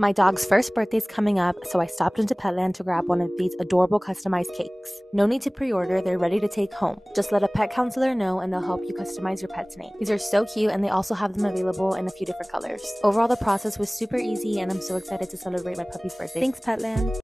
My dog's first birthday is coming up, so I stopped into Petland to grab one of these adorable customized cakes. No need to pre order, they're ready to take home. Just let a pet counselor know and they'll help you customize your pet's name. These are so cute and they also have them available in a few different colors. Overall, the process was super easy and I'm so excited to celebrate my puppy's birthday. Thanks, Petland!